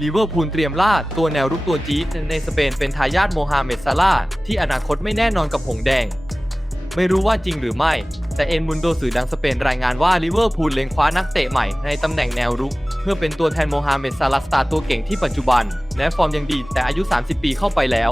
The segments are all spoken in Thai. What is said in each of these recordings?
ลิเวอร์พูลเตรียมล่าตัวแนวรุกตัวจี๊ดในสเปนเป็นทายาทโมฮัมเหม็ดซาลาที่อนาคตไม่แน่นอนกับหงแดง ไม่รู้ว่าจริงหรือไม่ แต่เอ็นมุนโดสื่อดังสเปนรายงานว่าลิเวอร์พูลเล็งคว้านักเตะใหม่ในตำแหน่งแนวรุก เพื่อเป็นตัวแทนโมฮัมเหม็ดซาลาสตาร์ตัวเก่งที่ปัจจุบัน และฟอร์มยังดีแต่อายุ 30 ปีเข้าไปแล้ว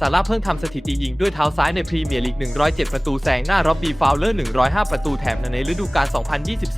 ซาร่าเพิ่งทำสถิติยิงด้วยเท้าซ้ายในพรีเมียร์ลีก 107 ประตูแซงหน้าร็อบบี้ฟาวเลอร์ 105 ประตูแถมในฤดูกาล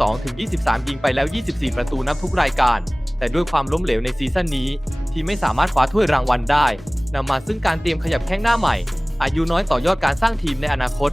2022-23 ยิงไปแล้ว 24 ประตูนับทุกรายการ แต่ด้วยความล้มเหลวในซีซั่นนี้ที่ไม่สามารถคว้าถ้วยรางวัลได้นำมาซึ่งการเตรียมขยับแข้งหน้าใหม่ อายุน้อยต่อยอดการสร้างทีมในอนาคต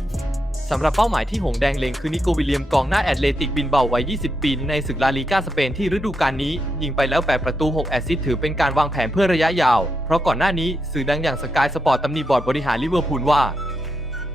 สำหรับเป้าหมายที่หงแดงเลงคือนิโกวิลเลียมกองหน้าแอตเลติกบินเบาวัย 20 ปี ในศึกลาลีกาสเปนที่ฤดูกาลนี้ ยิงไปแล้ว 8 ประตู 6 แอสซิสต์ถือเป็นการวางแผนเพื่อระยะยาว เพราะก่อนหน้านี้สื่อดังอย่างสกายสปอร์ตตำหนิบอร์ดบริหารลิเวอร์พูลว่า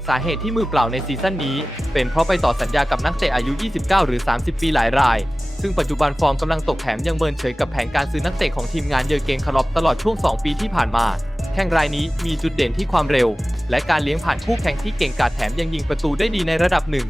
สาเหตุที่มือเปล่าในซีซั่นนี้ เป็นเพราะไปต่อสัญญากับนักเตะอายุ 29 หรือ 30 ปีหลายราย ซึ่งปัจจุบันฟอร์มกำลังตกแถมยังเมินเฉยกับแผนการซื้อนักเตะของทีมงานเยอร์เกนคาร์ลอปตลอดช่วง 2 ปีที่ผ่านมา แข่งรายนี้มีจุดเด่นที่ความเร็ว และการเลี้ยงผ่านคู่แข่งที่เก่งกาจแถมยังยิงประตูได้ดีในระดับหนึ่ง